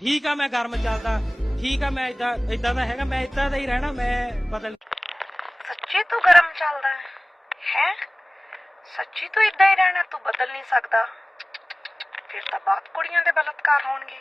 ਠੀਕ ਆ, ਮੈਂ ਗਰਮ ਚੱਲਦਾ। ਠੀਕ ਆ, ਮੈਂ ਇਦਾਂ ਇਦਾਂ ਦਾ ਹੈਗਾ, ਮੈਂ ਇਦਾਂ ਦਾ ਹੀ ਰਹਿਣਾ, ਮੈਂ ਬਦਲ ਸੱਚੀ ਤੂੰ ਗਰਮ ਚੱਲਦਾ ਹੈ? ਸੱਚੀ ਤੂੰ ਇਦਾਂ ਹੀ ਰਹਿਣਾ, ਤੂੰ ਬਦਲ ਨਹੀਂ ਸਕਦਾ। ਫਿਰ ਤਾਂ ਬਾਤ ਕੁੜੀਆਂ ਦੇ ਬਲਤਕਾਰ ਹੋਣਗੇ।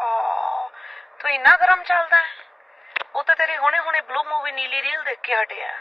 ਆ, ਤੂੰ ਇੰਨਾ ਗਰਮ ਚੱਲਦਾ ਹੈ? ਉਹ ਤਾਂ ਤੇਰੀ ਹੁਣੇ ਹੁਣੇ ਬਲੂ ਮੂਵੀ ਨੀਲੀ ਰੀਲ ਦੇਖ ਕੇ ਹਟਿਆ।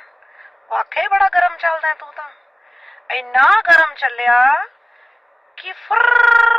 ਵਾਕਈ ਬੜਾ ਗਰਮ ਚੱਲਦਾ ਤੂੰ ਤਾਂ। ਇੰਨਾ ਗਰਮ ਚੱਲਿਆ ਕਿ ਫਰ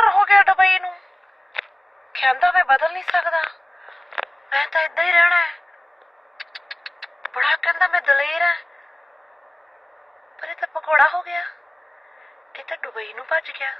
ਹੋ ਗਿਆ ਦੁਬਈ ਨੂੰ ਕਹਿੰਦਾ ਮੈਂ ਬਦਲ ਨਹੀਂ ਸਕਦਾ। ਮੈਂ ਤਾਂ ਇਦਾਂ ਹੀ ਰਹਿਣਾ ਹੈ। ਬੜਾ ਕਹਿੰਦਾ ਮੈਂ ਦਲੇਰ ਹਾਂ। ਪਰ ਇਹ ਤਾਂ ਪਕੌੜਾ ਹੋ ਗਿਆ। ਇਹ ਤਾਂ ਦੁਬਈ ਨੂੰ ਭੱਜ ਗਿਆ।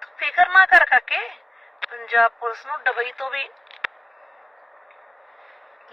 ਤੂੰ ਫਿਕਰ ਨਾ ਕਰ ਕਾਕੇ। ਪੰਜਾਬ ਪੁਲਿਸ ਨੂੰ ਦੁਬਈ ਤੋਂ ਵੀ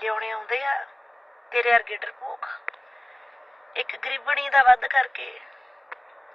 ਲਿਆਉਣੇ ਆਉਂਦੇ ਆ। ਤੇਰੇ ਵਰਗੇ ਡਰਪੋਕ। ਇੱਕ ਗਰੀਬਣੀ ਦਾ ਵੱਧ ਕਰਕੇ।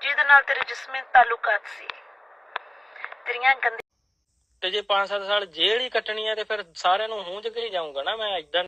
ਜਿਹਦੇ ਨਾਲ ਤੇਰੇ ਜਿਸਮੇ ਤਾਲੁਕਾਤ ਸੀ। ਤੇਰੀਆਂ ਗੰਦੀ ਤੇ ਜੇ 5-7 ਸਾਲ ਜੇਲ੍ਹ ਹੀ ਕੱਟਣੀ ਆ ਤੇ ਫਿਰ ਸਾਰਿਆਂ ਨੂੰ ਹੂੰਜ ਕੇ ਹੀ ਜਾਊਂਗਾ ਨਾ ਮੈਂ ਇਦਾਂ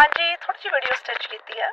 ਹਾਂਜੀ ਥੋੜੀ ਜਿਹੀ ਵੀਡੀਓ ਸਟਿਚ ਕੀਤੀ ਆ।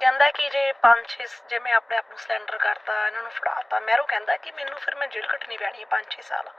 ਕਹਿੰਦਾ ਕਿ ਜੇ 5-6 ਜੇ ਮੈਂ ਆਪਣੇ ਆਪ ਨੂੰ ਸਿਲੰਡਰ ਕਰਤਾ, ਇਹਨਾਂ ਨੂੰ ਫੜਾਤਾ ਮੈਰੂ ਕਹਿੰਦਾ ਕਿ ਮੈਨੂੰ ਫਿਰ ਮੈਂ ਜੇਲ੍ਹ ਕੱਟਣੀ ਪੈਣੀ ਹੈ 5-6 ਸਾਲ।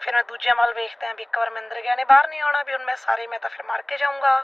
ਫਿਰ ਮੈਂ ਦੂਜਿਆਂ ਵੱਲ ਵੇਖਦਾ ਵੀ ਇੱਕ ਵਾਰ ਮੈਂ ਅੰਦਰ ਗਿਆ ਨੇ ਬਾਹਰ ਨਹੀਂ ਆਉਣਾ, ਵੀ ਹੁਣ ਮੈਂ ਸਾਰੇ, ਮੈਂ ਤਾਂ ਫਿਰ ਮਾਰ ਕੇ ਜਾਊਂਗਾ।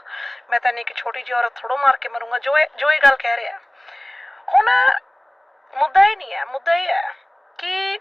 ਮੈਂ ਤਾਂ ਇੱਕ ਛੋਟੀ ਜਿਹੀ ਔਰਤ ਥੋੜੋ ਮਾਰ ਕੇ ਮਰੂੰਗਾ। ਜੋ ਇਹ ਜੋ ਇਹ ਗੱਲ ਕਹਿ ਰਿਹਾ। ਹੁਣ ਮੁੱਦਾ ਹੀ ਨਹੀਂ ਹੈ, ਮੁੱਦਾ ਇਹ ਹੈ ਕਿ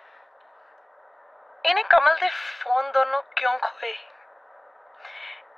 ਇਹਨੇ ਕਮਲ ਦੇ ਫੋਨ ਦੋਨੋਂ ਕਿਉਂ ਖੋਏ?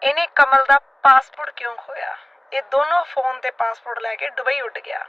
ਇਹਨੇ ਕਮਲ ਦਾ ਪਾਸਪੋਰਟ ਕਿਉਂ ਖੋਇਆ? ਇਹ ਦੋਨੋਂ ਫੋਨ ਤੇ ਪਾਸਪੋਰਟ ਲੈ ਕੇ ਦੁਬਈ ਉੱਡ ਗਿਆ।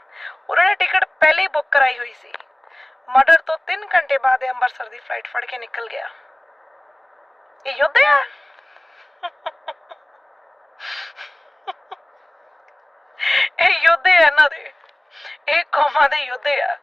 ਉਹਨਾਂ ਨੇ ਟਿਕਟ ਪਹਿਲੇ ਹੀ ਬੁੱਕ ਕਰਾਈ ਹੋਈ ਸੀ। ਮਰਡਰ ਤੋਂ 3 ਘੰਟੇ ਬਾਅਦ ਇਹ ਅੰਮ੍ਰਿਤਸਰ ਦੀ ਫਲਾਈਟ ਫੜ ਕੇ ਨਿਕਲ ਗਿਆ। ਇਹ ਯੁੱਧ ਹੈ ਇਹ ਯੁੱਧ ਹੈ ਇਹਨਾਂ ਦੇ। ਇਹ ਕੌਮਾਂ ਦੇ ਯੁੱਧ ਆ।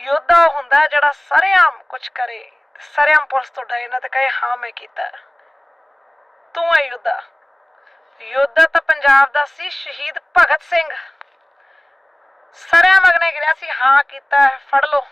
ਯੋਧਾ ਹੁੰਦਾ ਜਿਹੜਾ ਸਰੇਆਮ ਕੁਝ ਕਰੇ। ਤੇ ਸਰੇਆਮ ਪੁਲਿਸ ਤੋਂ ਤੇ ਕਹੇ, ਹਾਂ, ਮੈਂ ਕੀਤਾ। ਤੂੰ ਹੈ ਯੋਧਾ। ਯੋਧਾ ਤਾਂ ਪੰਜਾਬ ਦਾ ਸੀ, ਸ਼ਹੀਦ ਭਗਤ ਸਿੰਘ। ਸਰਿਆਂ ਮਗਨੇ ਗਿਆ ਸੀ, ਹਾਂ, ਕੀਤਾ ਫੜ ਲੋ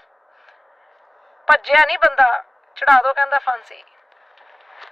ਭੱਜਿਆ ਨਹੀਂ ਬੰਦਾ ਚੜਾ ਦੋ, ਕਹਿੰਦਾ ਫਾਂਸੀ।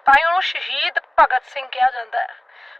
ਤਾਂ ਹੀ ਉਹਨੂੰ ਸ਼ਹੀਦ ਭਗਤ ਸਿੰਘ ਕਿਹਾ ਜਾਂਦਾ ਹੈ।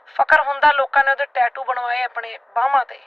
ਫਕਰ ਹੁੰਦਾ ਲੋਕਾਂ ਨੇ ਉਹਦੇ ਟੈਟੂ ਬਣਵਾਏ ਆਪਣੇ ਬਾਹਾਂ ਤੇ।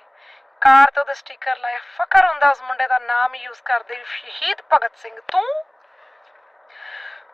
ਕਾਰ ਤੇ ਉਹਦੇ ਸਟicker ਲਾਏ। ਫਕਰ ਹੁੰਦਾ ਉਸ ਮੁੰਡੇ ਦਾ ਨਾਮ ਯੂਜ਼ ਕਰਦੇ ਸ਼ਹੀਦ ਭਗਤ ਸਿੰਘ। ਤੂੰ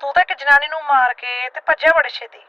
ਤੂੰ ਤਾਂ ਇੱਕ ਜਨਾਨੀ ਨੂੰ ਮਾਰ ਕੇ ਤੇ ਭੱਜਿਆ ਬੜੇ ਛੇਤੀ।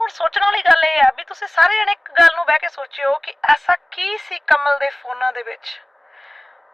ਹੁਣ ਸੋਚਣ ਵਾਲੀ ਗੱਲ ਇਹ ਆ ਵੀ ਤੁਸੀਂ ਸਾਰੇ ਜਣੇ ਇੱਕ ਗੱਲ ਨੂੰ ਬਹਿ ਕੇ ਸੋਚਿਓ ਕਿ ਐਸਾ ਕੀ ਸੀ ਕਮਲ ਦੇ ਫੋਨਾਂ ਦੇ ਵਿੱਚ?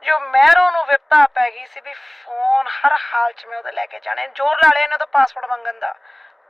ਜੋ ਮਹਿਰੋ ਨੂੰ ਵਿਪਤਾ ਪੈ ਗਈ ਸੀ ਵੀ ਫੋਨ ਹਰ ਹਾਲ 'ਚ ਮੈਂ ਉਹਦੇ ਲੈ ਕੇ ਜਾਣੇ। ਜ਼ੋਰ ਲਾ ਲਿਆ ਇਹਨਾਂ ਤੋਂ ਪਾਸਵਰਡ ਮੰਗਣ ਦਾ।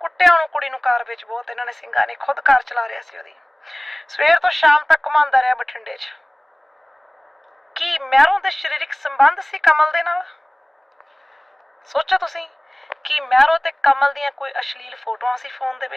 ਕੁੱਟਿਆ ਉਹਨੂੰ ਕੁੜੀ ਨੂੰ ਕਾਰ ਵਿੱਚ ਬਹੁਤ। ਇਹਨਾਂ ਨੇ ਸਿੰਘਾਂ ਨੇ ਖੁਦ ਕਾਰ ਚਲਾ ਰਿਹਾ ਸੀ ਉਹਦੀ। ਸਵੇਰ ਤੋਂ ਸ਼ਾਮ ਤੱਕ ਘੁਮਾਉਂਦਾ ਰਿਹਾ ਬਠਿੰਡੇ 'ਚ। ਕੀ ਮਹਿਰੋਂ ਦੇ ਸਰੀਰਕ ਸੰਬੰਧ ਸੀ ਕਮਲ ਦੇ ਨਾਲ? ਸੋਚੋ ਤੁਸੀਂ। ਕਿ ਮਹਿਰੋ ਤੇ ਕਮਲ ਦੀਆਂ ਕੋਈ ਅਸ਼ਲੀਲ ਫੋਟੋਆਂ ਸੀ ਫੋਨ ਦੇ ਵਿੱਚ?